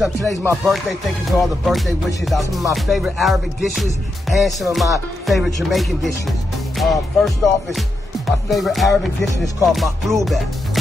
Up, today's my birthday. Thank you for all the birthday wishes. Some of my favorite Arabic dishes and some of my favorite Jamaican dishes. Uh, first off, is my favorite Arabic dish is called maqlube.